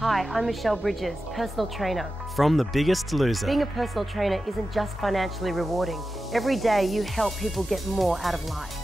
Hi, I'm Michelle Bridges, personal trainer. From the biggest loser. Being a personal trainer isn't just financially rewarding. Every day you help people get more out of life.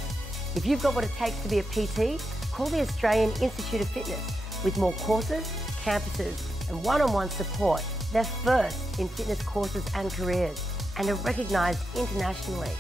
If you've got what it takes to be a PT, call the Australian Institute of Fitness. With more courses, campuses, and one on one support, they're first in fitness courses and careers and are recognised internationally.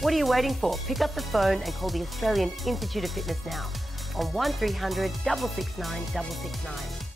What are you waiting for? Pick up the phone and call the Australian Institute of Fitness now on 1300 669 669.